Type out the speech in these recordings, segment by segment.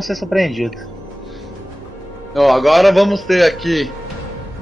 ser surpreendido. Ó, agora vamos ter aqui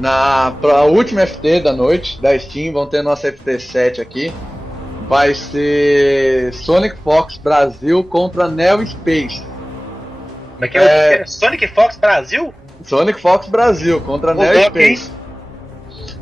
na pra última FT da noite da Steam, vamos ter nossa FT7 aqui. Vai ser Sonic Fox Brasil contra Neo Space. Como é que é, é... Sonic Fox Brasil? Sonic Fox Brasil contra Neo Space.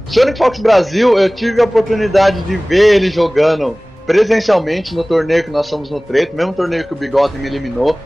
Sonic Fox Brasil, eu tive a oportunidade de ver ele jogando presencialmente no torneio que nós somos no treto, mesmo torneio que o Bigode me eliminou.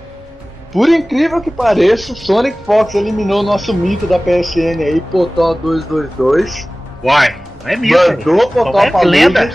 Por incrível que pareça, Sonic Fox eliminou o nosso mito da PSN aí, Potó 222. Uai, não é mito. Mandou Potó é pra lenda.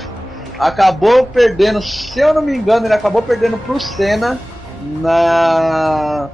Acabou perdendo, se eu não me engano, ele acabou perdendo pro Senna na,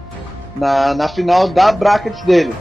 na, na final da bracket dele.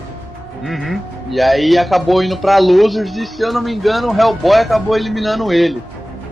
Uhum. E aí acabou indo pra Losers e se eu não me engano o Hellboy acabou eliminando ele.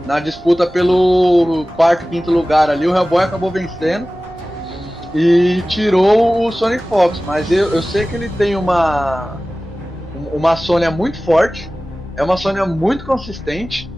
Na disputa pelo quarto, quinto lugar ali, o Hellboy acabou vencendo e tirou o Sonic Fox, mas eu, eu sei que ele tem uma uma Sônia muito forte, é uma Sônia muito consistente.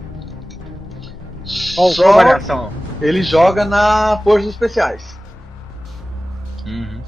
Qual, só variação? Ele joga na Forças Especiais. Uhum.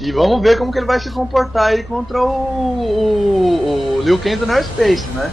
E vamos ver como que ele vai se comportar aí contra o, o, o Liu Kang do Neo Space, né?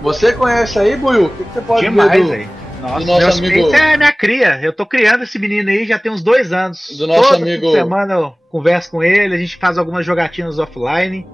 Você conhece aí, Buiu? O que, que, você pode Demais, dizer do, aí. Nossa, nosso amigo... é minha cria. Eu tô criando esse menino aí já tem uns dois anos. Do nosso Toda amigo. semana eu converso com ele, a gente faz algumas jogatinas offline.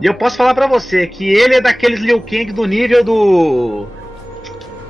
E eu posso falar para você que ele é daqueles Liu Kang do nível do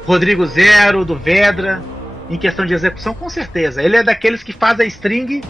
Rodrigo Zero, do Vedra, em questão de execução, com certeza. Ele é daqueles que faz a string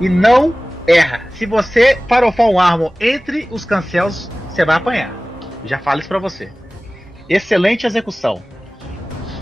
e não erra. Se você farofar um armo entre os cancels, você vai apanhar. Já falo isso pra você. Excelente execução.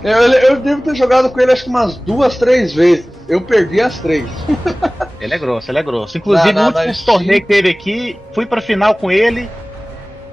Eu, eu, devo ter jogado com ele acho que umas duas, três vezes. Eu perdi as três. ele é grosso, ele é grosso. Inclusive, no último torneio que teve aqui, fui pra final com ele.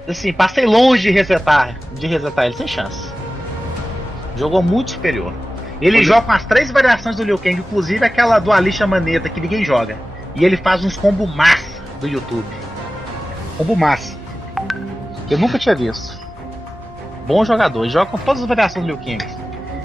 Assim, passei longe de resetar, de resetar ele, sem chance. Jogou muito superior. Ele Olha. joga com as três variações do Liu Kang, inclusive aquela do Alicia Maneta que ninguém joga. E ele faz uns combo massa do YouTube. Combo massa. Eu nunca tinha visto. Bom jogador, joga com todas as variações do Liu Kang.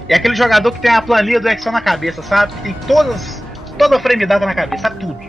É aquele jogador que tem a planilha do Excel na cabeça, sabe? Que tem todas, toda a frame data na cabeça, sabe tudo.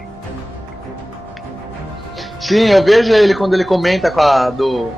Sim, eu vejo ele quando ele comenta com a do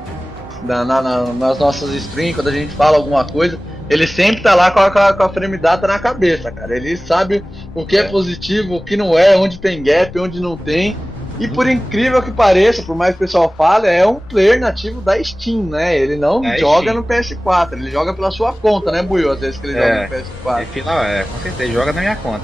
na, na, nas nossas streams, quando a gente fala alguma coisa, ele sempre tá lá com a, com a frame data na cabeça, cara. Ele sabe o que é positivo, o que não é, onde tem gap, onde não tem. E por incrível que pareça, por mais que o pessoal fale, é um player nativo da Steam, né? Ele não é joga Steam. no PS4, ele joga pela sua conta, né, Buio? Às vezes que ele é, joga no PS4. Final, é, com certeza, ele joga na minha conta.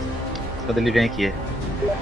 Quando ele vem aqui.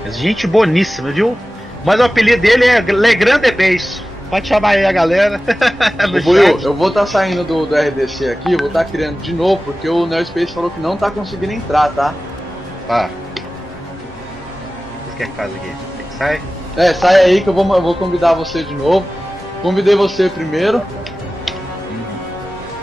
Gente boníssima, viu? Mas o apelido dele é Legrand de Base. Pode chamar aí a galera. Buio, eu vou estar tá saindo do, do RDC aqui, vou estar tá criando de novo, porque o Neospace falou que não tá conseguindo entrar, tá? Tá. O que quer que faz aqui? Tem que sair? É, sai aí que eu vou, eu vou convidar você de novo. Convidei você primeiro.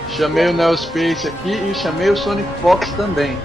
Chamei o Neo Space aqui e chamei o Sonic Fox também.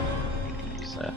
Certo.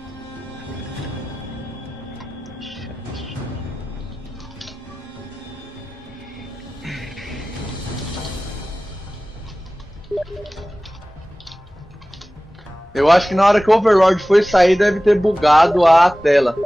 Eu acho que na hora que o Overlord foi sair deve ter bugado a tela.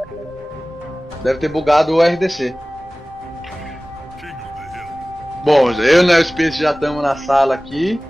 Deve ter bugado o RDC. Bom, eu e o Space já estamos na sala aqui.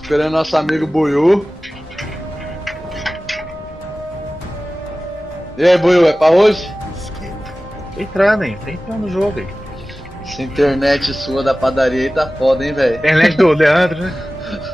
Esperando nosso amigo Buiu. E aí, Buiu, é pra hoje? Tô entrando, hein? Tô entrando no jogo aí. Essa internet sua da padaria aí tá foda, hein, velho? Internet do Leandro, né?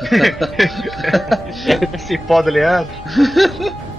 Esse pó do Leandro.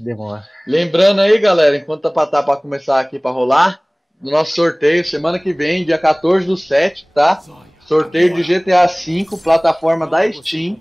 que demora. Lembrando aí, galera, enquanto tá pra, tá pra começar aqui pra rolar, no nosso sorteio, semana que vem, dia 14 do 7, tá? Sorteio de GTA V, plataforma da Steam.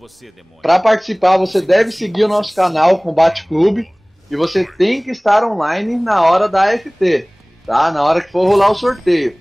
Para participar, você deve seguir o nosso canal Combate Clube e você tem que estar online na hora da FT, tá? Na hora que for rolar o sorteio.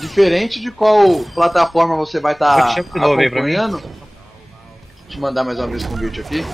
Diferente de qual plataforma você vai estar tá acompanhando. Deixa eu te mandar mais uma vez o convite aqui.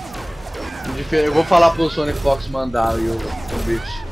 Eu vou falar pro Sonic Fox mandar o convite.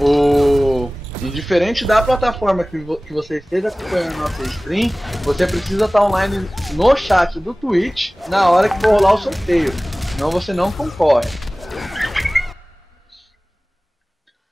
o indiferente da plataforma que, vo que você esteja acompanhando nossa stream, você precisa estar online no chat do Twitch na hora que for rolar o sorteio. Senão você não concorre.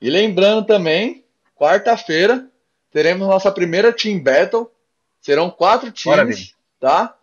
E lembrando também, quarta-feira teremos nossa primeira Team Battle. Serão quatro times, tá?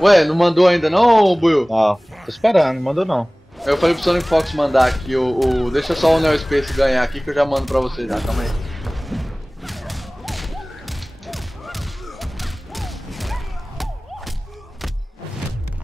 Ué, não mandou ainda não, Buiu? Não, tô esperando, não mandou não. Eu falei pro Sonic Fox mandar aqui o, o. Deixa só o Neo Space ganhar aqui que eu já mando pra você já, calma aí.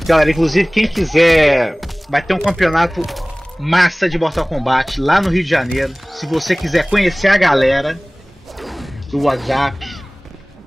Galera, inclusive quem quiser vai ter um campeonato massa de Mortal Kombat lá no Rio de Janeiro. Se você quiser conhecer a galera do WhatsApp,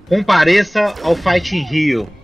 compareça ao Fight in Rio.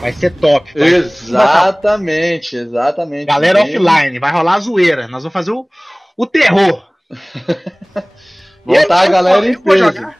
Vai ser top. Vai. Exatamente, exatamente. Galera offline, vai rolar a zoeira. Nós vamos fazer o, o terror. Voltar a galera em peso.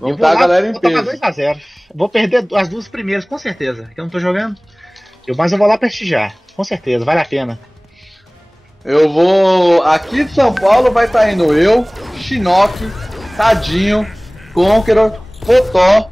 Vamos a galera em peso. 2 a 0. Vou perder as duas primeiras, com certeza. Que eu não tô jogando. Eu, mas eu vou lá prestigiar. Com certeza, vale a pena. Eu vou. Aqui de São Paulo vai estar tá indo eu, Shinnok, Tadinho, Conqueror, Fotó,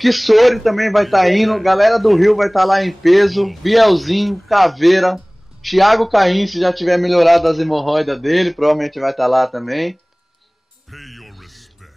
Kissori também vai estar tá indo. Galera do Rio vai estar tá lá em peso. Bielzinho, Caveira. Thiago Caim, se já tiver melhorado as hemorroidas dele, provavelmente vai estar tá lá também.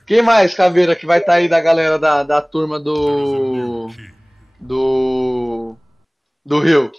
Quem mais, Caveira, que vai estar tá aí da galera da, da turma do. Do. Do Rio?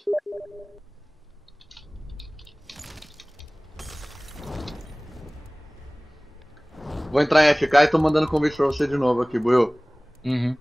Vou entrar em FK e tô mandando convite pra você de novo aqui, Buiu. Uhum.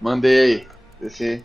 Mandei aí. Esse.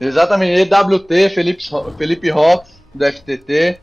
Exatamente, EWT, Felipe, Felipe Rocks, do FTT.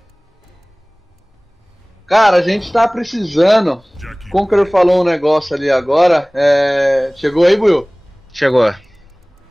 Cara, a gente tá precisando. Conqueror falou um negócio ali agora. É... Chegou aí, Will? Chegou.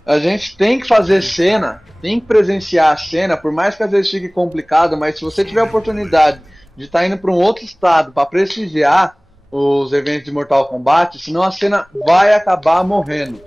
A gente tem que fazer cena, tem que presenciar a cena, por mais que às vezes fique complicado, mas se você tiver a oportunidade de estar tá indo para um outro estado para prestigiar, os eventos de Mortal Kombat, senão a cena vai acabar morrendo.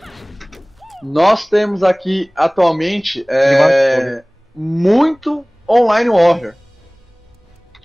Nós temos aqui atualmente é, muito online warrior.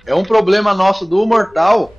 É um problema nosso do Mortal.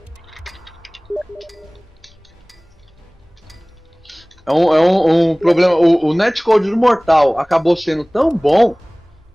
É um, é um, um problema. O, o netcode do Mortal acabou sendo tão bom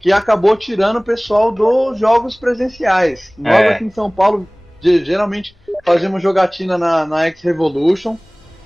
que acabou tirando o pessoal dos jogos presenciais. Nós é. aqui em São Paulo geralmente fazemos jogatina na, na X Revolution,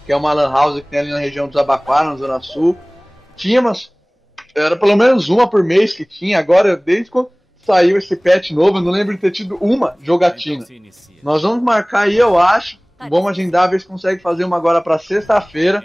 que é uma lan house que tem ali na região dos Abaquara, na Zona Sul. Tínhamos, era pelo menos uma por mês que tinha, agora desde quando saiu esse patch novo, eu não lembro de ter tido uma jogatina. Então Nós vamos marcar aí, eu acho. Vamos agendar, ver se consegue fazer uma agora para sexta-feira,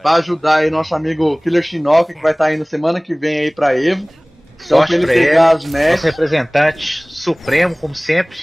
para ajudar aí nosso amigo Killer Shinnok, que vai estar tá indo semana que vem aí para Evo. Só que ele pegar ele, as matches. Nosso representante supremo, como sempre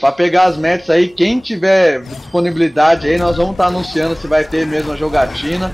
para pegar as metas aí. Quem tiver disponibilidade aí, nós vamos estar tá anunciando se vai ter mesmo a jogatina.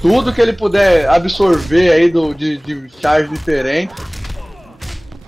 Tudo que ele puder absorver aí do, de, de charge diferente.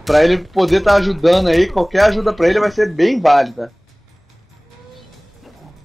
Para ele poder estar tá ajudando aí, qualquer ajuda para ele vai ser bem válida.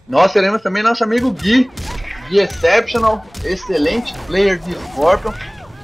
Nós teremos também nosso amigo Gui, Gui Exceptional, excelente player de Scorpion.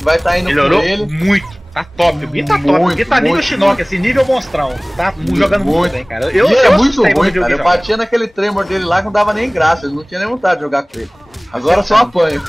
Vai estar tá indo Melhorou com ele. muito Tá top, o Gui tá muito, top. O Gui tá nível Shinnok, assim, nível monstrão. Tá muito, jogando muito bem, cara. Eu, eu é muito ruim, cara. Eu batia naquele tremor dele lá que não dava nem graça. Eu não tinha nem vontade de jogar com ele. Agora só apanho.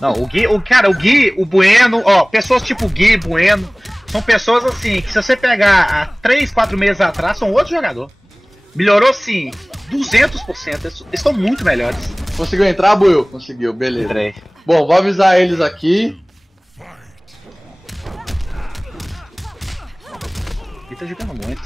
Não, o Gui, o, cara, o Gui, o Bueno, ó, pessoas tipo Gui, Bueno, são pessoas assim, que se você pegar há 3, 4 meses atrás, são outro jogador. Melhorou sim, 200%, eles estão muito melhores. Conseguiu entrar, Buiu? Conseguiu, beleza. Entrei. Bom, vou avisar eles aqui. Tá jogando muito.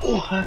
Porra!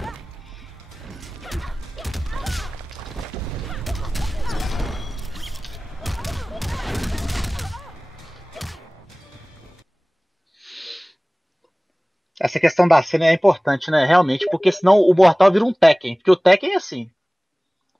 Essa questão da cena é importante, né? Realmente, porque senão o Mortal vira um Tekken. Porque o Tekken é assim.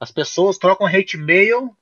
As pessoas trocam hate mail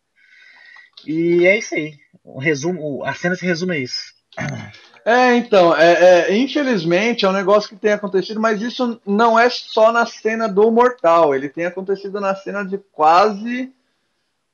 e é isso aí. O resumo, a cena se resume a isso. É, então, é, é, infelizmente é um negócio que tem acontecido, mas isso não é só na cena do Mortal, ele tem acontecido na cena de quase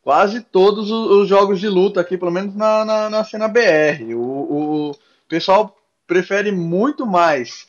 quase todos os, jogos de luta aqui, pelo menos na, na, na cena BR. O, o, o pessoal prefere muito mais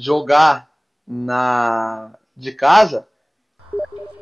jogar na de casa,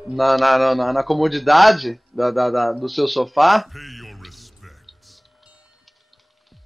na, na, na, na comodidade da, da, da, do seu sofá,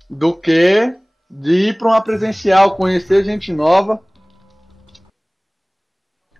do que de ir para uma presencial, conhecer gente nova,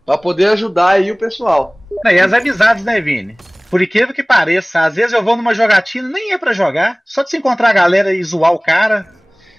para poder ajudar aí o pessoal. E as amizades, né, Vini? Por incrível que pareça, às vezes eu vou numa jogatina, nem é para jogar, só de se encontrar a galera e zoar o cara.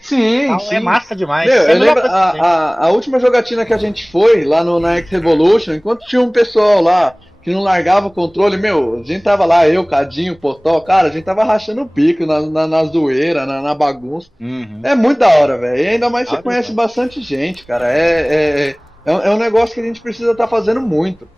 Sim, então, sim. É massa demais. Meu, eu lembro, a, a, a, última jogatina que a gente foi lá no na X Revolution, enquanto tinha um pessoal lá que não largava o controle, meu, a gente tava lá, eu, Cadinho, Potó, cara, a gente tava rachando o pico na, na, na zoeira, na, na bagunça. Uhum. É muito da hora, velho. E ainda mais você conhece bastante gente, cara. É, é, é, é um negócio que a gente precisa estar tá fazendo muito.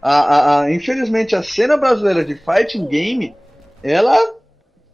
A, a, a, infelizmente, a cena brasileira de fighting game, ela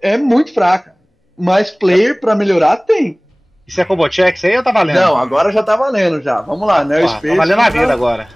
é muito fraca. Mas player para melhorar tem. Isso é combo check? Isso aí eu tá valendo? Não, agora já tá valendo já. Vamos lá, né? Tá valendo a vida agora.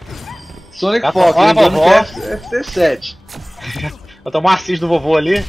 Sonic tá Fox, lembrando que é FT7. Vou tomar um assist do vovô ali.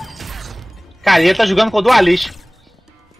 Cara, ele tá jogando com o Dualist.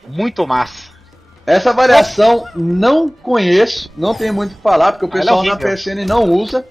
Muito massa. Essa variação não conheço, não tenho muito o que falar, porque o é pessoal é na PSN não usa.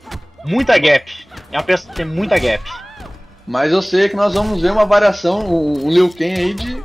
Muita gap. É uma pessoa que tem muita gap. Mas eu sei que nós vamos ver uma variação, um, um Liu Kang aí de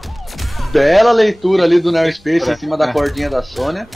bela leitura ali do Space em cima da é. cordinha da Sônia.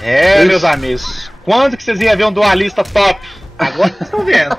É, meus amigos. Quando que vocês iam ver um dualista top? Agora vocês estão vendo.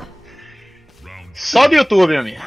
Sobe o YouTube, meu amigo.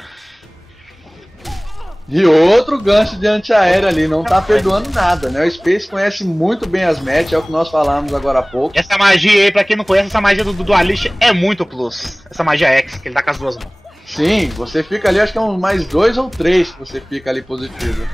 E outro gancho de antiaéreo ali, não tá perdoando nada, né? O Space conhece muito bem as matches, é o que nós falamos agora há pouco. Essa magia aí, pra quem não conhece, essa magia do, do Dualist é muito plus. Essa magia X, que ele dá com as duas mãos. Sim, você fica ali, acho que é um mais dois ou três que você fica ali positivo.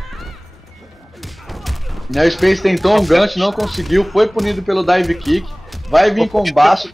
Né, o Space tentou um gancho, não conseguiu, foi punido pelo dive kick, vai vir com baixo,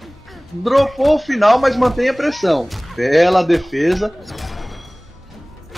dropou o final, mas mantém a pressão. Bela defesa.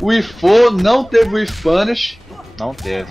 O Ifo não teve o If Punish. Não teve.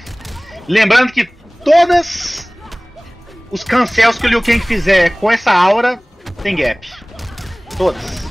Lembrando que todas os cancels que o Liu Kang fizer com essa aura tem gap. Todas.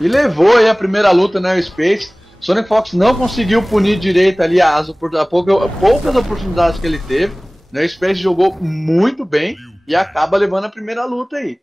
E levou aí a primeira luta na Airspace. Sonic Fox não conseguiu punir direito ali as, pouca, poucas oportunidades que ele teve. Na Airspace jogou muito bem e acaba levando a primeira luta aí.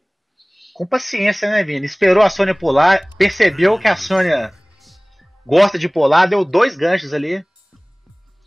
Com paciência, né, Vini? Esperou a Sônia pular, percebeu que a Sônia gosta de pular, deu dois ganchos ali.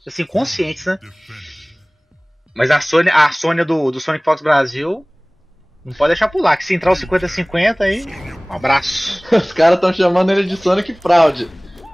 Assim, conscientes, né? Mas a Sônia, a Sônia do, do Sonic Fox Brasil não pode deixar pular, que se entrar o 50-50 aí, um abraço. Os caras estão chamando ele de Sonic Fraud.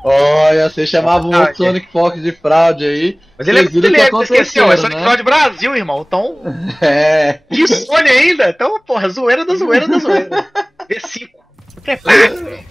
Olha, você chamava o outro Sonic Fox de fraude aí. Mas ele é muito leve, esqueceu, é Sonic né? Fraud Brasil, irmão. Então. É. E Sony ainda? Então, porra, zoeira da zoeira da zoeira. V5. Prepara.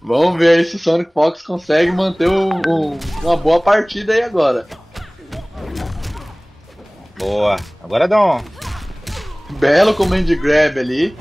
Vamos ver aí se Sonic Fox consegue manter o, o, uma boa partida aí agora. Boa. Agora dá um Belo command grab ali.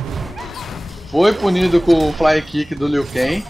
Foi punido com o fly kick do Liu Kang.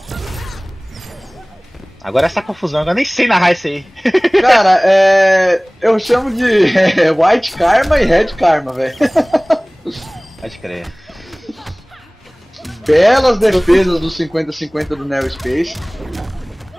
Agora essa confusão, eu nem sei narrar isso aí. Cara, é. Eu chamo de é, White Karma e Red Karma, velho. Pode crer. Belas defesas do 50-50 do Neo Space.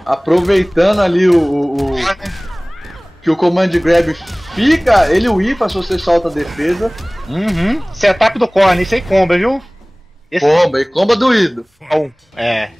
Aproveitando ali o, o, o, que o Command Grab fica, ele whifa se você solta a defesa. Uhum. Setup do corner, isso aí comba, viu? Esse... Comba, e comba doído. É.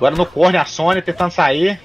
Agora no corner a Sony tentando sair.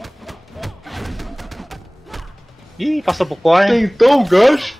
Ih, passou pro corner. Tentou o gancho.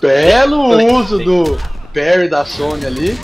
Belo uso do parry da Sony ali.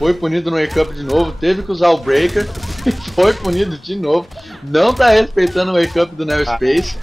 Foi punido no wake up de novo. Teve que usar o breaker. Foi punido de novo. Não tá respeitando o wake up do Neo ah. Space.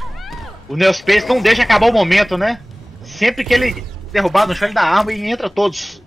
O Neospace não deixa acabar o momento, né? Sempre que ele derrubar no chão, ele dá arma e entra todos.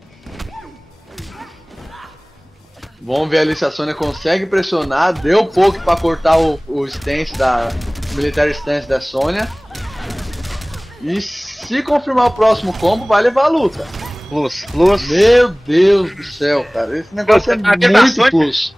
Vamos ver ali se a Sônia consegue pressionar. Deu pouco para cortar o, o stance da Military Stance da Sônia. E se confirmar o próximo combo, vai levar a luta. Plus, plus. Meu Deus do céu, cara. Esse negócio plus, é muito plus.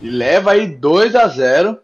E leva aí 2 a 0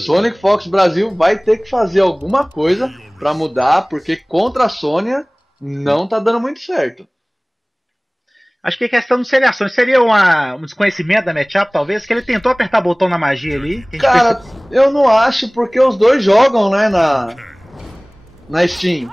Sonic Fox Brasil vai ter que fazer alguma coisa para mudar, porque contra a Sônia não tá dando muito certo. Acho que a questão não seria ações, seria uma, um desconhecimento da matchup, talvez, que ele tentou apertar o botão na magia ali. Cara, eu não acho, porque os dois jogam, né, na, na Steam.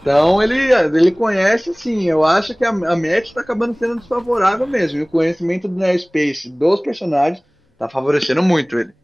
Então ele, ele conhece sim, eu acho que a, a match está acabando sendo desfavorável mesmo. E o conhecimento do Neo Space dos personagens está favorecendo muito ele.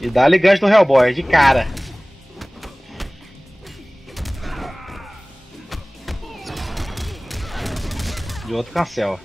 E dá-lhe gancho do Hellboy, de cara. De outro cancel.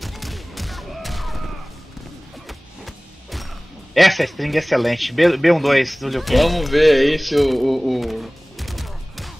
Essa é string excelente. B, B12 do Liu Kang. Vamos ver aí se o, o, o...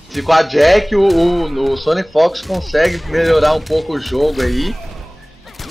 Se com a Jack o, o, o, Sonic Fox consegue melhorar um pouco o jogo aí.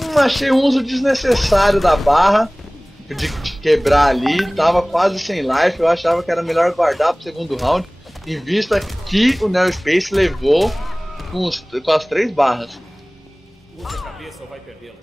Hum, achei um uso desnecessário da barra. De, de, quebrar ali. Tava quase sem life. Eu achava que era melhor guardar pro segundo round. Em vista que o Neo Space levou com, os, com as três barras. Use a cabeça ou vai perdê-la.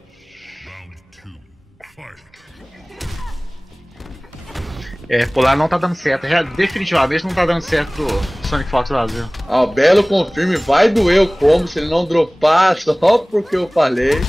É, pular não tá dando certo. Já, definitivamente não tá dando certo do Sonic Fox Brasil. Ah, o Belo confirme, vai doer o combo se ele não dropar, só porque eu falei.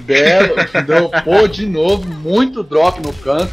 Belo dropou de novo, muito drop no canto.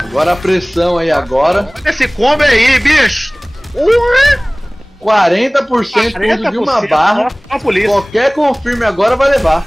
Agora a pressão aí agora. Olha esse combo aí, bicho! Uhum. 40%, 40 de uma barra. Qualquer confirme agora vai levar.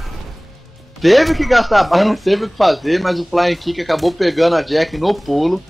Teve que gastar barra, não teve o que fazer, mas o Flying Kick acabou pegando a Jack no pulo.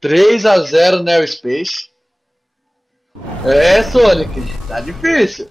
3 a 0 Neo Space. É, Sonic, tá difícil.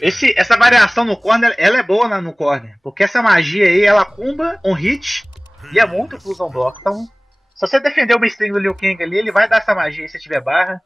Esse, essa variação no corner, ela é boa né, no corner. Porque essa magia aí, ela cumba um hit e é muito fusão bloco. Então, se você defender uma string do Liu Kang ali, ele vai dar essa magia se tiver barra.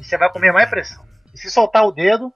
E você vai comer mais pressão. E se soltar o dedo,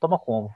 toma combo.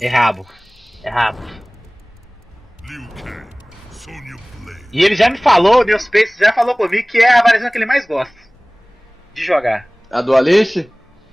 É rabo. É rabo. E ele já me falou, o Neil Space já falou comigo que é a variação que ele mais gosta de jogar. A do Alice?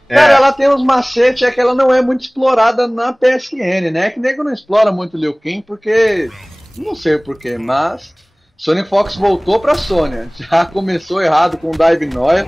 É. Cara, ela tem uns macetes, é que ela não é muito explorada na PSN, né? É que nego não explora muito Liu Kang porque. Não sei porquê, mas. Sony Fox voltou pra Sony. Já começou errado com o Dive Noia.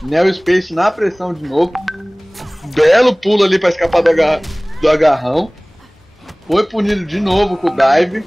Neo Space na pressão de novo belo pulo ali para escapar do, agar do agarrão. Foi punido de novo com o dive.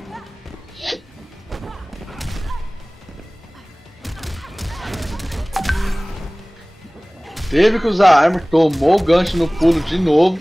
Teve que usar arma, tomou o gancho no pulo de novo.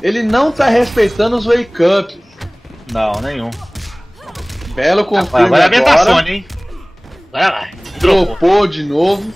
Ele não tá respeitando os wake ups. Não, nenhum. Belo confirma agora. Agora Sony, hein? Vai lá. Dropou de novo.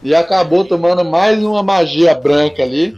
E acabou tomando mais uma magia branca ali.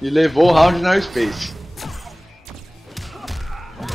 E levou o round na Space.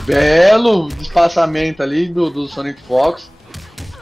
Belo espaçamento ali do, do Sonic Fox.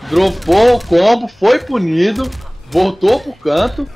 Dropou o combo, foi punido. Voltou pro canto.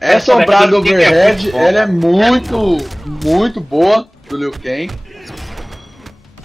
Essa ombrada overhead, ela é muito, muito boa do Liu Kang.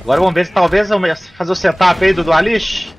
Agora vamos ver se talvez fazer o setup aí do Dualish.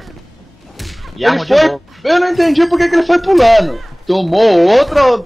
E ele foi, eu não entendi porque que ele foi pulando. Tomou outra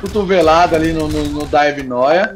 cotovelada ali no, no, no Dive Noia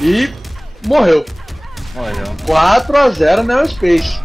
e morreu. Morreu. 4 a 0 Neo Space.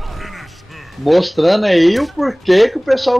Mostrando aí o porquê que o pessoal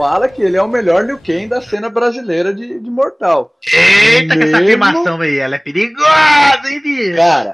fala que ele é o melhor Liu Kang da cena brasileira de, de Mortal. Eita, Mesmo... que essa afirmação aí, ela é perigosa, hein, bicho? Cara,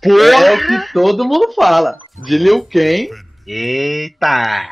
Porra. é o que todo mundo fala. De Liu Kang. Eita!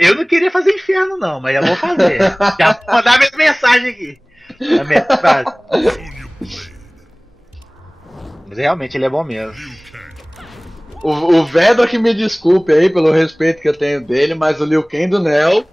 Eu não queria fazer inferno, não, mas eu vou fazer. Já vou mandar minha mensagem aqui. A. Mas realmente ele é bom mesmo. O, o Vedra que me desculpe aí pelo respeito que eu tenho dele, mas o Liu Kang do Nel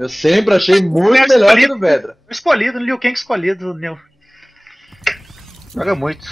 eu sempre achei muito melhor que o Vedra. Escolhido, o Liu Kang escolhido, Nel. Joga muito.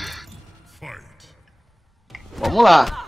Vamos lá.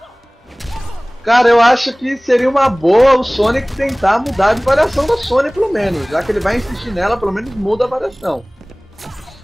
Cara, eu acho que seria uma boa o Sonic tentar mudar de variação da Sony, pelo menos. Já que ele vai insistir nela, pelo menos muda a variação.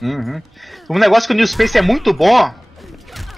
Uhum. Um negócio que o New Space é muito bom,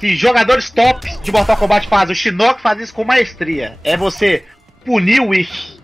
que jogadores top de Mortal Kombat fazem, o Shinnok faz isso com maestria. É você punir o Wish.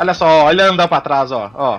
Olha só, olha ele andando pra trás, ó. ó.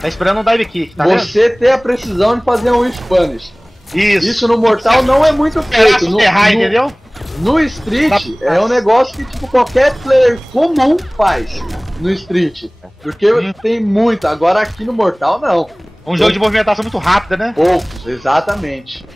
Tá esperando um dive kick, tá Você vendo? ter a precisão de fazer um Wish Punish. Isso. Isso no Mortal não é muito feito. No, errar, no, entendeu? No Street é um negócio que tipo, qualquer player comum faz no Street. Porque hum. tem muito. Agora aqui no Mortal não. Um jogo de movimentação muito rápida, né? Poucos, exatamente.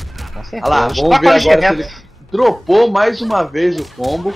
Olha lá, vamos ver agora se ele dropou mais uma vez o combo.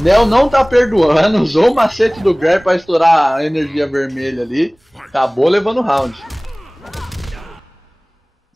Nel não tá perdoando, usou o macete do Grab pra estourar a energia vermelha ali. Acabou levando o round.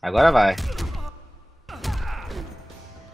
Agora vai.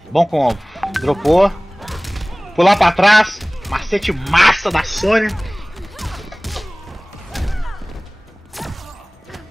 Bom combo. Dropou. Pular pra trás. Macete massa da Sônia.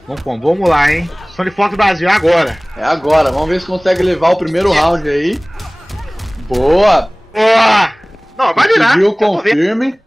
Bom combo. Vamos lá, hein. Sony Fox Brasil, é agora. É agora. Vamos ver se consegue levar o primeiro round aí. Boa. Boa. Não, vai virar. Viu, confirme.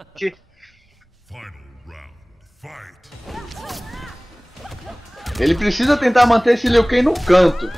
Ele precisa tentar manter esse Liu Kang no canto.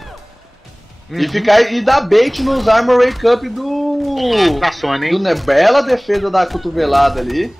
Uhum. E ficar e dar bait nos Armor Wake Up do. Da Sony, do né, bela defesa da cotovelada ali.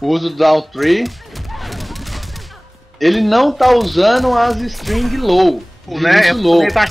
Uso do Down 3. Ele não tá usando as string low. O né, low. Tá,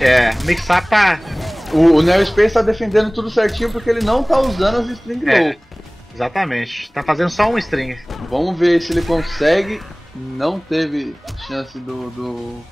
é, Mixar tá. O, o Neo Space tá defendendo tudo certinho porque ele não tá usando as string é, low. Exatamente. Tá fazendo só um string. Vamos ver se ele consegue. Não teve chance do, do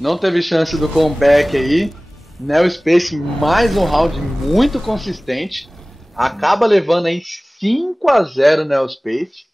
não teve chance do comeback aí. Neo Space mais um round muito consistente. Acaba levando aí 5 a 0 Neo Space.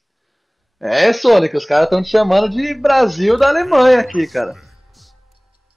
É, Sonic, os caras estão te chamando de Brasil da Alemanha aqui, cara.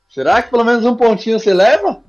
Será que pelo menos um pontinho você leva?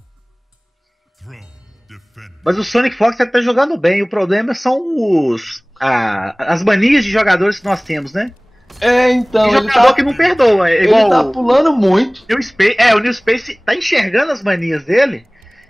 Mas o Sonic Fox tá jogando bem. O problema são os a, as manias de jogadores que nós temos, né? É, então. Tem jogador tá, que não perdoa. É ele tá pulando muito. New Space, é, o New Space tá enxergando as manias dele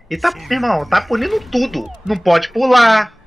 e tá, meu irmão, tá punindo tudo. Não pode pular.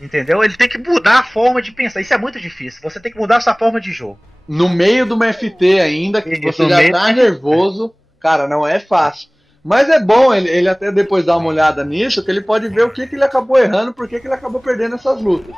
Entendeu? Ele tem que mudar a forma de pensar. Isso é muito difícil. Você tem que mudar a sua forma de jogo. No meio do FT ainda, que você já tá nervoso. Cara, não é fácil. Mas é bom ele, ele até depois dar uma olhada nisso, que ele pode ver o que, que ele acabou errando, por que ele acabou perdendo essas lutas.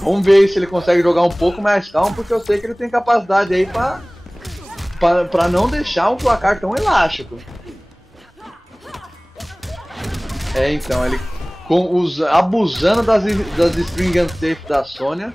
Vamos ver se ele consegue jogar um pouco mais calmo, porque eu sei que ele tem capacidade aí pra, pra, pra não deixar um placar tão elástico. É, então, ele com abusando das, das string unsafe da Sônia.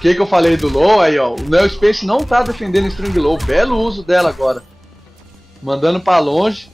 O que, que eu falei do low? Aí, ó, o Neo Space não tá defendendo string low. Belo uso dela agora. Mandando pra longe.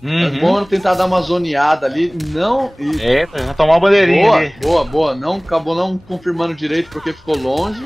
Uhum. É bom tentar dar uma zoneada ali. Não. E... É, já tomar uma bandeirinha boa, ali. Boa, boa. Não, acabou não confirmando direito porque ficou longe.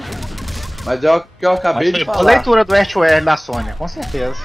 Mas é o que eu acabei Mas de falar. A leitura do Westware da Sônia, com certeza.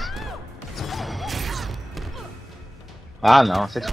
Ah, não. Você...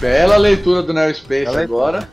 Bela leitura do Neo Space agora.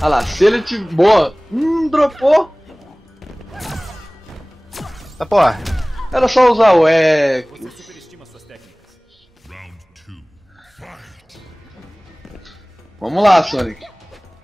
Olha lá, se ele te. Boa! Hum, dropou! Tá porra. Era só usar o E. Vamos lá, Sonic.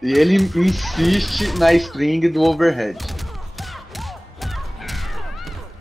E ele insiste na string do overhead.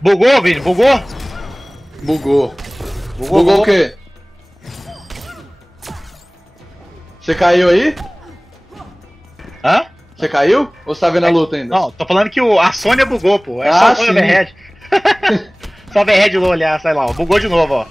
Bugou, Vini? Bugou? Bugou. Bugou, Bugou o quê? Você caiu aí? Você caiu? Ou você tá vendo a luta ainda? Não, tô falando que o, a Sônia bugou, pô. É ah, só o overhead. só overhead no olhar, sei lá, bugou de novo, ó.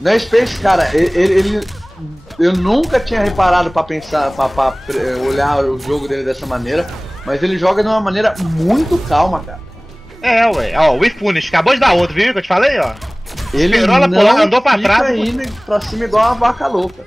Na Space, cara, ele, ele eu nunca tinha reparado para pensar, para olhar o jogo dele dessa maneira, mas ele joga de uma maneira muito calma, cara. É, ué. Ó, o Punish, acabou de dar outro, viu que eu te falei, ó. Ele Esperou ela pular, andou pra trás. indo pra cima igual uma vaca louca.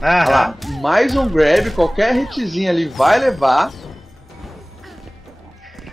Ah, lá, mais um grab, qualquer hitzinho ali vai levar.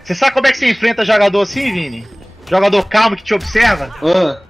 Você sabe como é que você enfrenta jogador assim, Vini? Jogador calmo que te observa? Ah.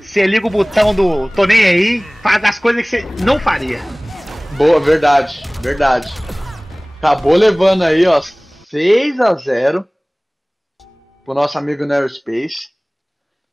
Você liga o botão do tô nem aí, faz as coisas que você não faria. Boa, verdade, verdade. Acabou levando aí, ó, 6 a 0 pro nosso amigo Space.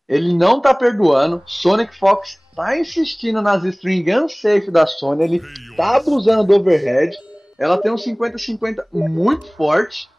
Ele não tá perdoando. Sonic Fox tá insistindo nas string unsafe da Sony. Ele tá abusando do overhead. Ela tem um 50-50 muito forte.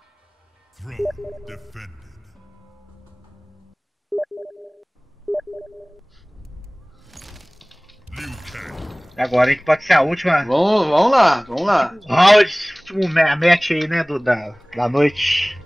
Agora, hein, que pode ser a última. Vamos, vamos lá, vamos lá. Round, último match aí, né, do, da, da noite.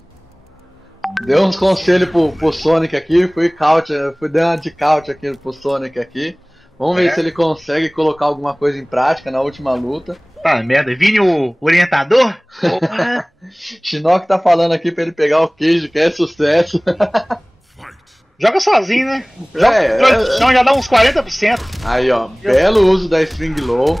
Deu uns conselhos pro, pro Sonic aqui, fui couch, fui dando uma de couch aqui pro Sonic aqui. Vamos ver é. se ele consegue colocar alguma coisa em prática na última luta. Tá, merda. Vini, o orientador? Shinnok tá falando aqui pra ele pegar o queijo, que é sucesso. Joga sozinho, né? Joga, é, é, já dá uns 40%. Aí, ó. Belo uso da String Low.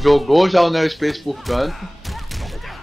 Jogou já o Neo Space por canto.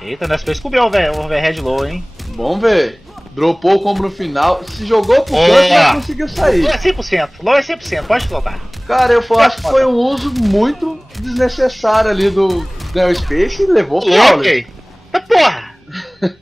Eita, o Neo Space cobriu o overhead low, hein? Vamos ver. Dropou o combo no final. Se jogou pro canto, não conseguiu sair. Low é 100%. Low é 100%. Pode colocar. Cara, eu acho que foi um uso muito desnecessário ali do Neo Space e levou o Ok. Tá porra!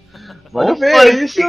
Vamos ver isso.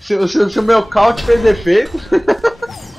Se, se, se, o meu couch fez efeito.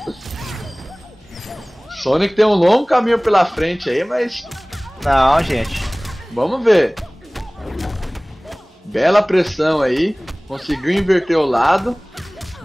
Sonic tem um longo caminho pela frente aí, mas. Não, gente. Vamos ver. Bela pressão aí. Conseguiu inverter o lado.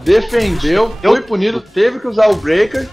Defendeu. Foi punido. Teve que usar o breaker.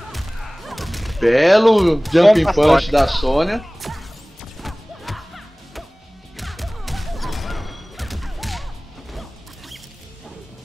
Belo jumping punch da Sônia.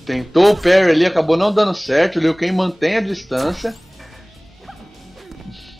Tentou o parry ali, acabou não dando certo. O Liu Kang mantém a distância.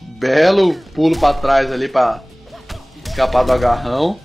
Belo pulo para trás ali para escapar do agarrão.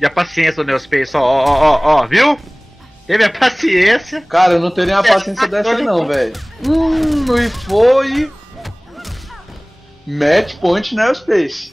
E a paciência do Neospace, ó, ó, ó, ó, viu? Teve a paciência. Cara, eu não teria a paciência dessa não, velho. Hum, e foi... Match point Neospace.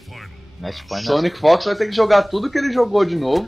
Match point Sonic Fox vai ter que jogar tudo que ele jogou de novo.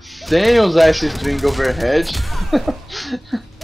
Sem usar esse string overhead.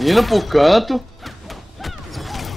Indo pro canto.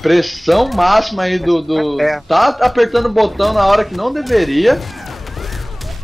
Pressão máxima aí do. do... É. Tá apertando o botão na hora que não deveria.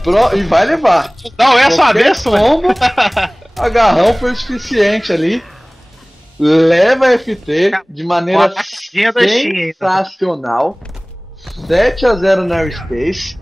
Pro... E vai levar. Não, essa Qualquer vez, combo, agarrão foi o suficiente ali. Leva FT de maneira sensacional. 7 a 0 na Airspace.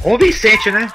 Convincente, né?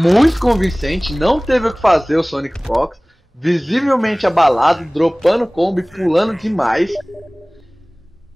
Muito convincente, não teve o que fazer o Sonic Fox. Visivelmente abalado, dropando combo e pulando demais.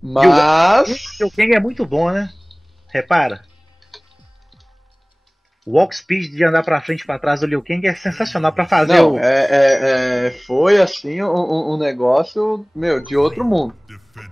Mas. O Kang é muito bom, né? Repara. O walk speed de andar pra frente e pra trás do Liu Kang é sensacional para fazer Não, o. É, é, é, foi assim um, um, negócio, meu, de outro mundo.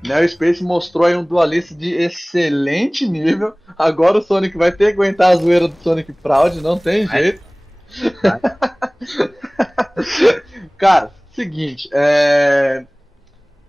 Neo Space mostrou aí um dualista de excelente nível. Agora o Sonic vai ter que aguentar a zoeira do Sonic Proud, não tem jeito. Cara, seguinte, é...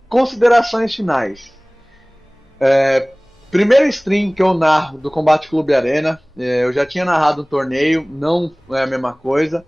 considerações finais. É... Primeira stream que eu narro do Combate Clube Arena, é... eu já tinha narrado um torneio, não é a mesma coisa.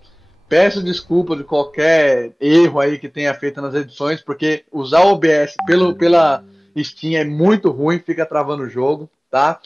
Peço desculpa de qualquer erro aí que tenha feito nas edições, porque usar o OBS pelo, pela Steam é muito ruim, fica travando o jogo, tá?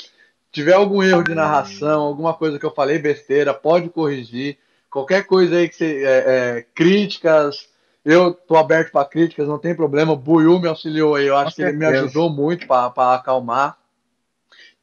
Tiver algum erro de narração, alguma coisa que eu falei besteira, pode corrigir. Qualquer coisa aí que você. É, é, críticas, eu tô aberto para críticas, não tem problema. O Buiu me auxiliou aí, eu acho que ele me ajudou muito para acalmar.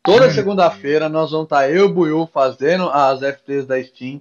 Toda segunda-feira nós vamos estar tá, eu e o Buiu fazendo as FTs da Steam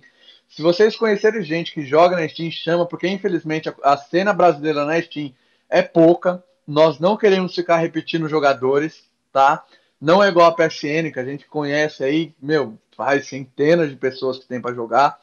se vocês conhecerem gente que joga na Steam, chama, porque infelizmente a, a cena brasileira na Steam é pouca. Nós não queremos ficar repetindo jogadores, tá? Não é igual a PSN, que a gente conhece aí, meu, faz centenas de pessoas que tem para jogar.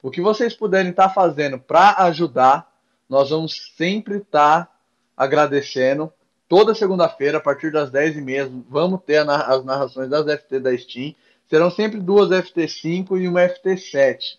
O que vocês puderem estar tá fazendo para ajudar, nós vamos sempre estar tá agradecendo. Toda segunda-feira, a partir das 10h30, vamos ter as narrações das FT da Steam. Serão sempre duas FT5 e uma FT7.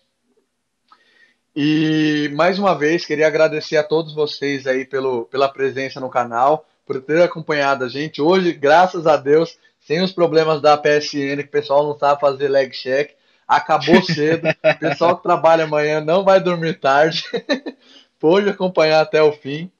E mais uma vez queria agradecer a todos vocês aí pelo, pela presença no canal, por ter acompanhado a gente. Hoje, graças a Deus, sem os problemas da PSN, que o pessoal não sabe fazer leg check, acabou cedo. o pessoal que trabalha amanhã não vai dormir tarde. Pôde acompanhar até o fim.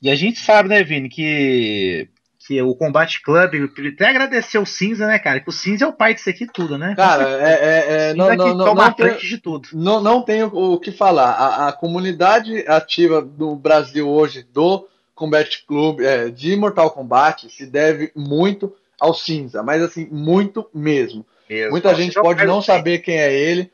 E a gente sabe, né, Vini, que que o Combate Club, até agradecer o Cinza, né, cara? Que o Cinza é o pai disso aqui tudo, né? Cara, é, é, é não, não, não, não, tem, de tudo. Não, não tenho o que falar. A, a, comunidade ativa do Brasil hoje do Combat Club, é, de Mortal Kombat, se deve muito ao Cinza, mas assim, muito mesmo. mesmo. Muita gente pode não saber quem é ele,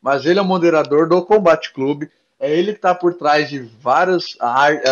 mas ele é o moderador do Combat Club. É ele que está por trás de várias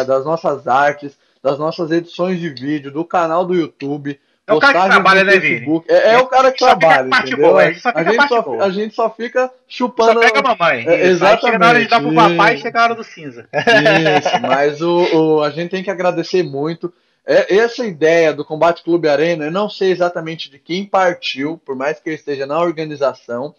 das nossas artes, das nossas edições de vídeo, do canal do YouTube. é o cara que trabalha, né, Vini? É, é, o cara que trabalha, entendeu? a, gente só, a gente só fica chupando... Só pega a mamãe. É, exatamente. chega na hora de dar pro papai, chega a hora do cinza. Isso, mas o, o, a gente tem que agradecer muito. É, essa ideia do Combate Clube Arena, eu não sei exatamente de quem partiu, por mais que eu esteja na organização.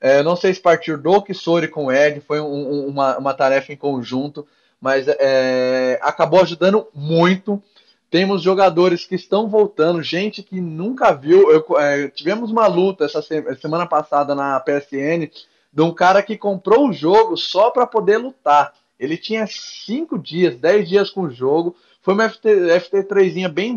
É, não sei se partiu do Kissori com o Ed, foi um, um, uma, uma tarefa em conjunto, mas é, acabou ajudando muito. Temos jogadores que estão voltando, gente que nunca viu. Eu, é, tivemos uma luta essa semana passada na PSN de um cara que comprou o jogo só para poder lutar. Ele tinha 5 dias, 10 dias com o jogo. Foi uma FT, FT3 bem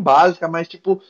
básica, mas tipo,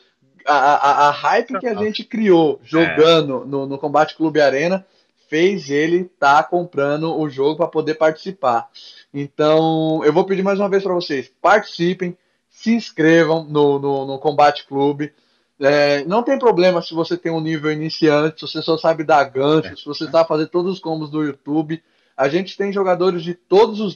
a, a, a hype que a gente criou jogando é. no, no Combate Clube Arena fez ele estar tá comprando o jogo para poder participar. Então, eu vou pedir mais uma vez para vocês: participem, se inscrevam no, no, no Combate Clube. É, não tem problema se você tem um nível iniciante, se você só sabe dar gancho, se você sabe fazer todos os combos do YouTube. A gente tem jogadores de todos os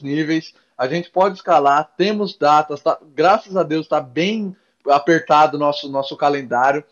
níveis, a gente pode escalar, temos datas, tá, graças a Deus está bem apertado o nosso, nosso calendário.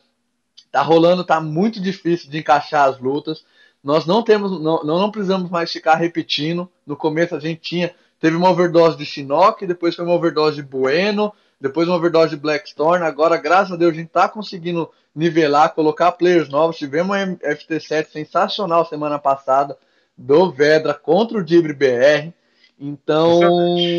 Tá rolando, tá muito difícil de encaixar as lutas. Nós não temos, não, não precisamos mais ficar repetindo. No começo a gente tinha, teve uma overdose de Shinnok, depois foi uma overdose de Bueno, depois uma overdose de Blackstorm. Agora, graças a Deus, a gente está conseguindo nivelar, colocar players novos. Tivemos uma FT7 sensacional semana passada do Vedra contra o Dibre BR. Então,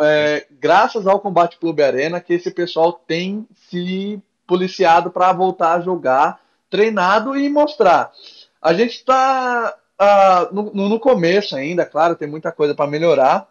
é, graças ao Combate Clube Arena, que esse pessoal tem se policiado para voltar a jogar, treinado e mostrar. A gente está uh, ah, no, no, começo ainda, claro, tem muita coisa para melhorar,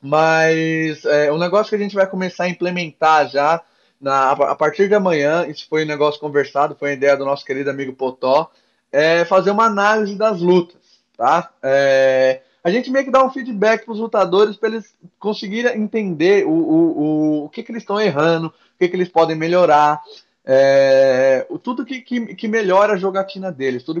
mas é um negócio que a gente vai começar a implementar já na, a partir de amanhã. Isso foi um negócio conversado, foi a ideia do nosso querido amigo Potó, é fazer uma análise das lutas, tá? É, a gente meio que dá um feedback para os lutadores para eles conseguirem entender o, o, o, o que, que eles estão errando, o que, que eles podem melhorar é, tudo que, que, que, melhora a jogatina deles, tudo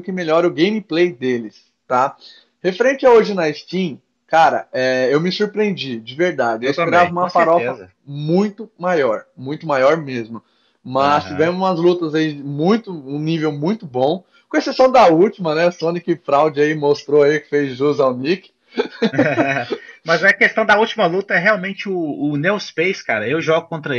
que melhora o gameplay deles, tá? Referente a hoje na Steam, cara, é, eu me surpreendi, de verdade. Eu, eu esperava também, uma farofa certeza. muito maior, muito maior mesmo. Mas uhum. tivemos umas lutas aí muito, um nível muito bom. Com exceção da última, né? Sonic Fraud aí mostrou aí que fez jus ao Nick. Mas a questão da última luta é realmente o, o Neo Space, cara. Eu jogo contra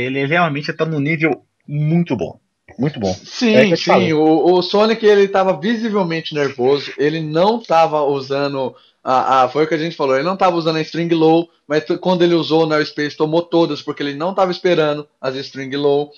ele, ele realmente está no nível muito bom. Muito bom. Sim, é sim. O, o, Sonic ele estava visivelmente nervoso. Ele não estava usando. A, a, foi o que a gente falou. Ele não estava usando a string low, mas quando ele usou o Neo Space tomou todas porque ele não estava esperando as string low.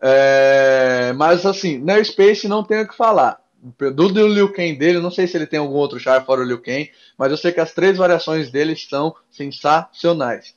É, mas assim, Neo Space não tem o que falar. Do, do Liu Kang dele, não sei se ele tem algum outro char fora o Liu Kang, mas eu sei que as três variações dele são sensacionais.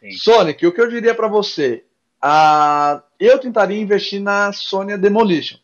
Sim. Sonic, o que eu diria para você? Ah, eu tentaria investir na Sony Demolition.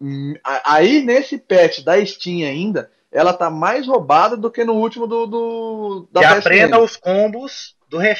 Hum, aí, nesse patch da Steam ainda, ela tá mais roubada do que no último do, do da PSN. aprenda os combos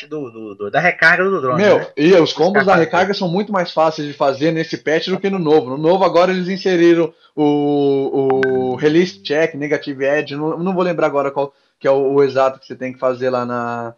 do, do, do, da recarga do drone. Meu, né? e os combos da recarga são muito mais fáceis de fazer nesse patch do que no novo. No novo, agora eles inseriram o, o release check, negative edge. Não, não vou lembrar agora qual que é o, o, exato que você tem que fazer lá na,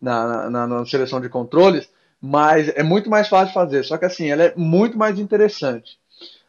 na, na, na seleção de controles mas é muito mais fácil de fazer. Só que assim, ela é muito mais interessante.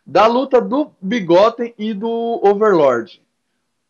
Da luta do Bigoten e do Overlord. O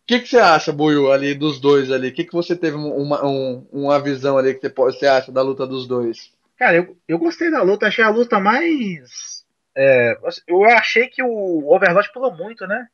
que, que você acha, Buiu, ali dos dois ali? O que, que você teve uma, um, uma visão ali que você acha da luta dos dois? Cara, eu, eu gostei da luta, achei a luta mais. É, eu achei que o Overlord pulou muito, né?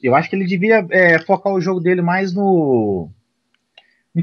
Eu acho que ele devia é, focar o jogo dele mais no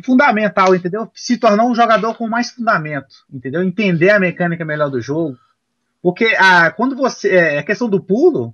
fundamental, entendeu? Se tornar um jogador com mais fundamento, entendeu? Entender a mecânica melhor do jogo. Porque a, quando você. É, a questão do pulo.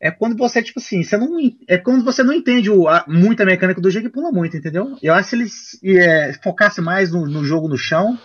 É quando você, tipo assim, você não, é quando você não entende o, a, muita mecânica do jogo e pula muito, entendeu? Eu acho que se ele é, focasse mais no, no, jogo no chão,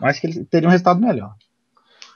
eu acho que ele teria um resultado melhor.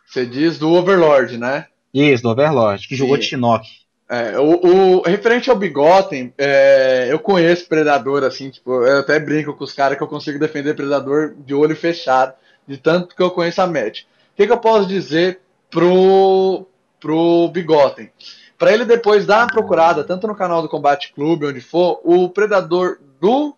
Você diz do Overlord, né? Isso, do Overlord, que Sim. jogou de Shinnok. É, o, o, referente ao Bigotem, é, eu conheço Predador, assim, tipo, eu até brinco com os caras que eu consigo defender Predador de olho fechado, de tanto que eu conheço a match. O que, que eu posso dizer pro, pro Bigotem? Para ele depois dar uma procurada, tanto no canal do Combate Clube, onde for, o Predador do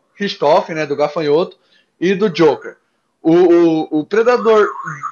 Ristoff, né, do Gafanhoto, e do Joker. O, o, o Predador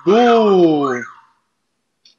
do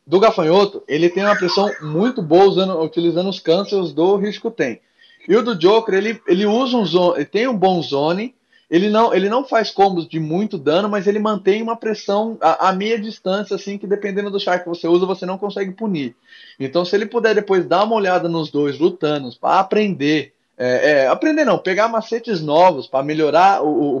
do gafanhoto, ele tem uma pressão muito boa usando, utilizando os cancels do risco tem. E o do Joker, ele, ele usa um zone, ele tem um bom zone, ele não, ele não faz combos de muito dano, mas ele mantém uma pressão a, a, meia distância, assim, que dependendo do char que você usa, você não consegue punir. Então, se ele puder depois dar uma olhada nos dois lutando, para aprender, é, é, aprender não, pegar macetes novos para melhorar o, o,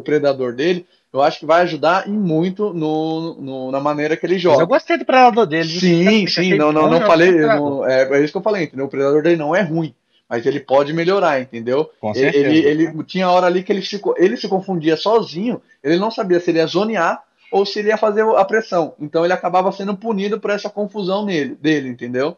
predador dele, eu acho que vai ajudar e muito no, no, na maneira que ele joga. Mas eu gostei do predador dele. Sim, sim, não, não, não falei, não, é, é isso que eu falei, entendeu? O predador dele não é ruim mas ele pode melhorar, entendeu? Com ele, ele tinha hora ali que ele se, ele se confundia sozinho, ele não sabia se ele ia zonear ou se ele ia fazer a pressão. Então ele acabava sendo punido por essa confusão nele, dele, entendeu?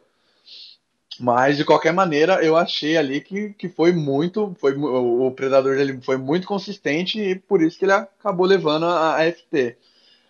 Mas de qualquer maneira, eu achei ali que, que foi muito. Foi, o, predador dele foi muito consistente e por isso que ele acabou levando a, a FT.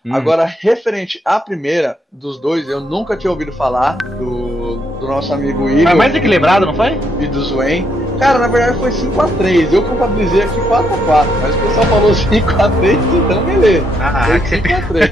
Hum. Agora, referente à primeira dos dois, eu nunca tinha ouvido falar do, do nosso amigo Igor. Foi mais equilibrado, não foi? E do Zuen. Cara, na verdade foi 5x3. Eu contabilizei aqui 4x4. Mas o pessoal falou 5x3, então beleza. Ah, foi 5x3.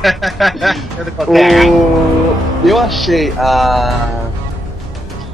o... Eu achei a.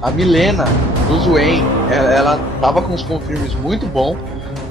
A Milena do Zuen, ela, ela tava com os confirmes muito bom.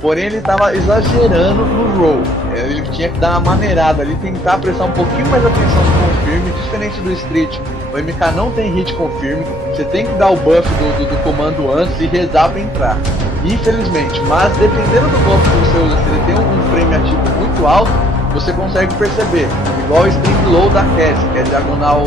Porém, ele estava exagerando no roll. Ele tinha que dar uma maneirada ali, tentar prestar um pouquinho mais atenção no confirme. Diferente do Street, o MK não tem hit confirme. Você tem que dar o buff do, do, do comando antes e rezar para entrar. Infelizmente, mas dependendo do golpe que você usa, se ele tem um frame ativo muito alto, você consegue perceber. Igual o string low da Cass, que é diagonal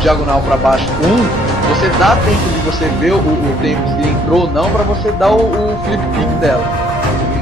diagonal para baixo 1, você dá tempo de você ver o, o tempo se entrou ou não para você dar o, o flip kick dela.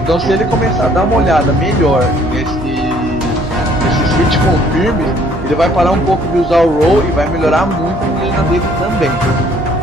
Então se ele começar a dar uma olhada melhor nesse, nesse switch confirm, ele vai parar um pouco de usar o roll e vai melhorar muito a milena dele também.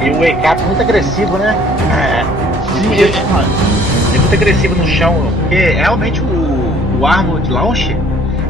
E o wake up muito agressivo, né? É. Sim, ele, é muito agressivo no chão, porque realmente o, o Armored Launch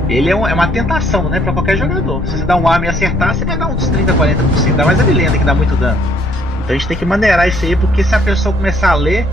ele é, um, é, uma tentação, né, para qualquer jogador. Se você dá um arma e acertar, você vai dar uns 30, 40%, ainda mais a milena que dá muito dano. Então a gente tem que maneirar isso aí, porque se a pessoa começar a ler,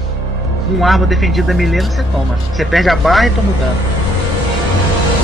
um arma defendida milênio, você toma. Você perde a barra e toma o dano.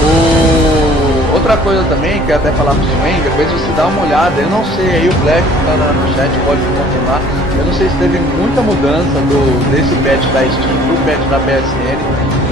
O... Outra coisa também, que até falar pro Swain, depois você dá uma olhada, eu não sei, aí o Black que tá no chat pode confirmar, eu não sei se teve muita mudança do, desse patch da Steam pro patch da PSN,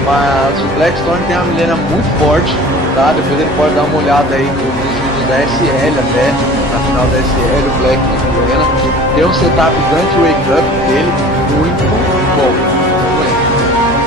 mas o Blackstone tem uma milena muito forte, tá? Depois ele pode dar uma olhada aí nos vídeos da SL até, na final da SL, o Black tem milena. Tem um setup anti-wake up dele, muito bom.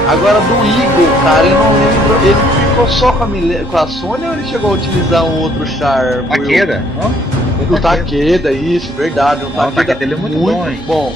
Agora do Eagle, cara, eu não lembro. Ele ficou só com a, com a Sônia ou ele chegou a utilizar um outro char? Takeda? O Takeda, isso, verdade. O Takeda, Takeda dele é muito, muito bom. bom.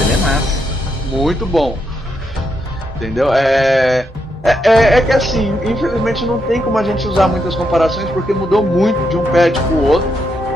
Ele é massa. Muito bom. Entendeu? É... É, é, é, que assim, infelizmente não tem como a gente usar muitas comparações porque mudou muito de um patch pro outro.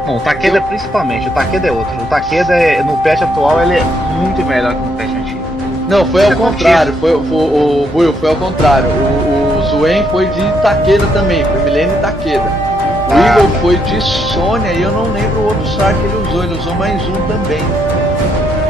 Bom, o Takeda eu... principalmente, o Takeda é outro. O Takeda é, no patch atual ele é muito melhor que no patch antigo. Não, foi ao contrário. Foi, foi, o Buio foi ao contrário. O, o Zuen foi de Takeda também, foi Milene Takeda. O ah. Eagle foi de Sônia e eu não lembro o outro SAR que ele usou. Ele usou mais um também.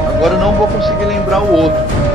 Agora eu não vou conseguir lembrar o outro.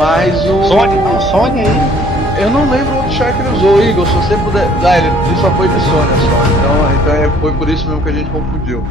Mas o. Sônia, não, Sônia aí. Eu não lembro o char que ele usou, o Eagle, se você puder. Ah, ele, ele só foi de Sônia só. Então, então é, foi por isso mesmo que a gente confundiu.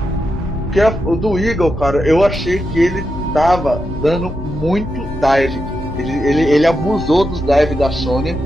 Porque o do Eagle, cara, eu achei que ele tava dando muito dive. Ele, ele, ele abusou dos dive da Sônia.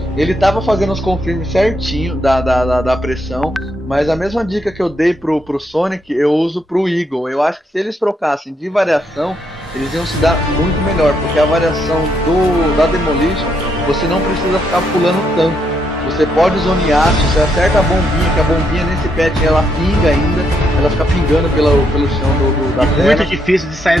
Ele tava fazendo os confirmes certinho da, da, da, da, pressão, mas a mesma dica que eu dei pro, pro Sonic, eu uso pro Eagle. Eu acho que se eles trocassem de variação, eles iam se dar muito melhor, porque a variação do da Demolition, você não precisa ficar pulando tanto. Você pode zonear, se você acerta a bombinha, que a bombinha nesse patch ela pinga ainda, ela fica pingando pelo, pelo chão do, do da terra. Muito difícil de sair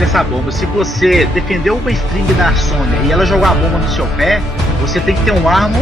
dessa bomba. Se você defender uma string da Sônia e ela jogar a bomba no seu pé, você tem que ter um armo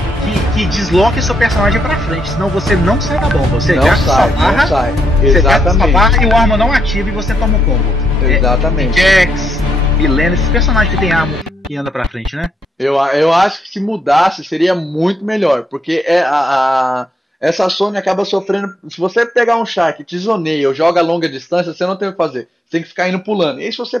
que, que desloque seu personagem pra frente, senão você não sai da bomba. Você não gasta sai, sua barra, sai. Você gasta sua barra e o arma não ativa e você toma o combo. Exatamente. É, Jax, Milena, esses personagens que tem arma que anda pra frente, né? Eu, eu acho que se mudasse seria muito melhor, porque é a, a essa Sony acaba sofrendo. Se você pegar um Shark, te zoneia ou joga a longa distância, você não tem o que fazer. Você tem que ficar indo pulando. E se você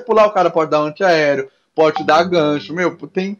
pular, o cara pode dar um antiaéreo, pode te dar gancho. Meu, tem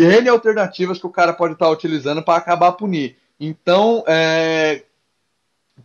N alternativas que o cara pode estar tá utilizando para acabar punir. Então, é,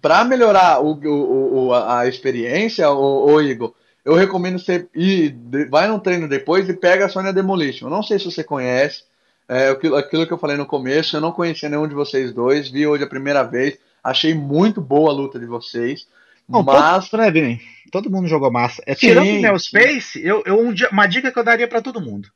para melhorar o, o, o, a experiência, o, Igor, eu recomendo você ir, vai num treino depois e pega a Sônia Demolition. Eu não sei se você conhece, é, aquilo, aquilo que eu falei no começo, eu não conhecia nenhum de vocês dois, vi hoje a primeira vez, achei muito boa a luta de vocês. Não, mas. Todo, né, todo mundo jogou massa. É, tirando o Neospace, eu, eu, uma dica que eu daria para todo mundo.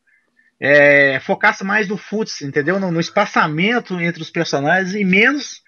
É, focasse mais no futs, entendeu? No, no, espaçamento entre os personagens e menos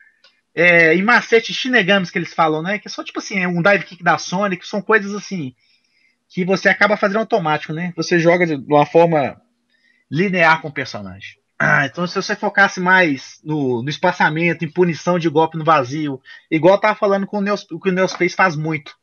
é, em macete shinegamis que eles falam, né? Que é só tipo assim, é um dive kick da Sony, que são coisas assim que você acaba fazendo automático, né? Você joga de uma forma linear com o personagem. Ah, então se você focasse mais no, no, espaçamento, em punição de golpe no vazio, igual eu tava falando com o Neos, o que o Neospace faz muito.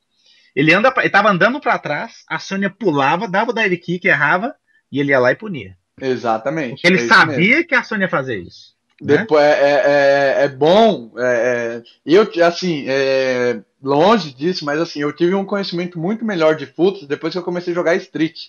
Ele anda, ele tava andando para trás, a Sônia pulava, dava o dive kick, errava, e ele ia lá e punia. Exatamente. Porque ele é sabia mesmo. que a Sônia ia fazer isso. Né? Depois né? é, é, é, bom. É, é, eu, assim, é, longe disso, mas assim, eu tive um conhecimento muito melhor de futsal depois que eu comecei a jogar Street.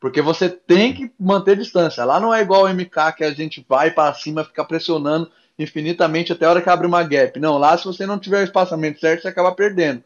Porque você tem que manter distância. Lá não é igual o MK que a gente vai para cima, fica pressionando infinitamente até a hora que abre uma gap. Não, lá se você não tiver o espaçamento certo, você acaba perdendo.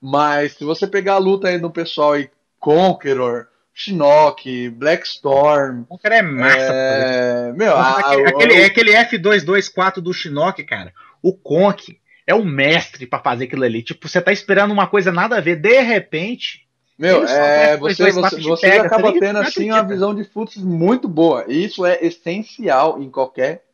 Mas se você pegar a luta aí do pessoal e Conqueror, Shinnok, Blackstorm. Conqueror é massa. É... Meu, aquele, a, aquele, é aquele F224 do Shinnok, cara. O Conk é o mestre para fazer aquilo ali. Tipo, você tá esperando uma coisa nada a ver, de repente meu, é, você, você, você pega, acaba tendo assim uma visão de futsal muito boa. E isso é essencial em qualquer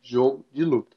jogo de luta.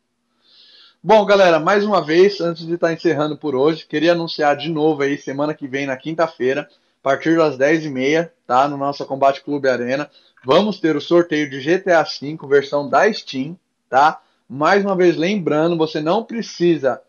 Bom, galera, mais uma vez, antes de estar tá encerrando por hoje, queria anunciar de novo aí, semana que vem, na quinta-feira, a partir das 10h30, tá? No nosso Combate Clube Arena. Vamos ter o sorteio de GTA V, versão da Steam, tá? Mais uma vez, lembrando, você não precisa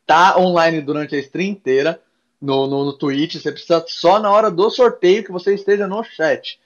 estar tá online durante a stream inteira no, no, no Twitch, você precisa só na hora do sorteio que você esteja no chat.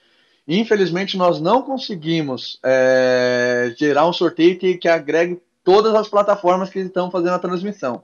Infelizmente, nós não conseguimos é, gerar um sorteio que, que agregue todas as plataformas que estão fazendo a transmissão.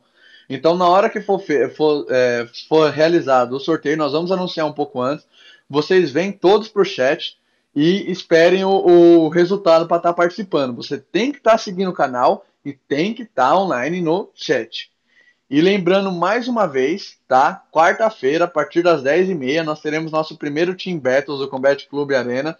Então, na hora que for, for, é, for realizado o sorteio, nós vamos anunciar um pouco antes. Vocês vêm todos para o chat e esperem o, o resultado para estar tá participando. Você tem que estar tá seguindo o canal e tem que estar tá online no chat. E lembrando mais uma vez, tá? Quarta-feira, a partir das 10h30, nós teremos nosso primeiro Team Battles do Combat Club Arena.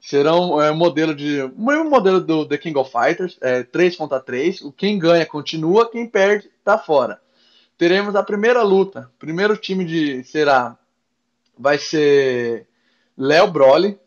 Serão é, modelo de. O mesmo modelo do The King of Fighters, é, 3 contra 3. O quem ganha continua, quem perde tá fora. Teremos a primeira luta. Primeiro time de. será. Vai ser Léo Broly,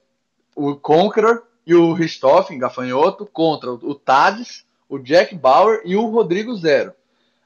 o Conqueror e o Ristoffen, gafanhoto, contra o Tades, o Jack Bauer e o Rodrigo Zero.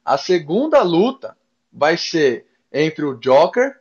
A segunda luta vai ser entre o Joker,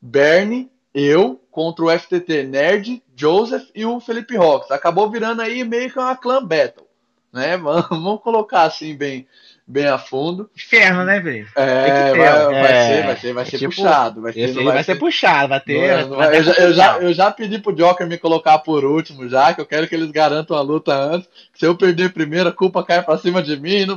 Bernie, eu, contra o FTT Nerd, Joseph e o Felipe Rocks. Acabou virando aí meio que uma clan battle. Né? Vamos colocar assim bem, bem a fundo. Inferno, né, velho? É, vai, é, vai, ser, vai ser, vai ser tipo, puxado. Vai, ser, vai, vai ser, ser puxado, vai ter. É, vai eu, já, eu, já, eu já pedi pro Joker me colocar por último, já, que eu quero que eles garantam a luta antes. Se eu perder primeiro, a culpa cai pra cima de mim e não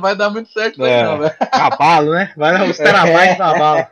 vai dar muito certo, é, não, velho. Cavalo, né? Vai os terabytes na bala.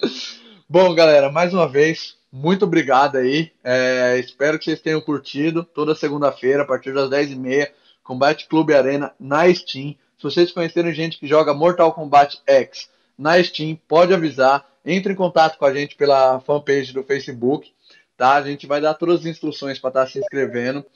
Bom, galera, mais uma vez, muito obrigado aí. É, espero que vocês tenham curtido. Toda segunda-feira, a partir das 10h30, Combate Clube Arena na Steam. Se vocês conhecerem gente que joga Mortal Kombat X na Steam, pode avisar. Entre em contato com a gente pela fanpage do Facebook, tá? A gente vai dar todas as instruções para estar tá se inscrevendo.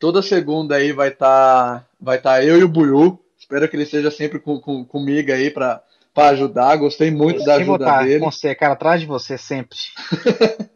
Toda segunda aí vai estar tá, vai tá eu e o Buiu. Espero que ele esteja sempre com, com, comigo aí para para ajudar. Gostei muito eu da ajuda tá dele. Com você, cara, atrás de você sempre.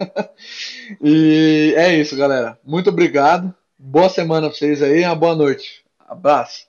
e é isso, galera. Muito obrigado. Boa semana para vocês aí, uma boa noite. Abraço.